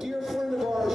Dear friend of ours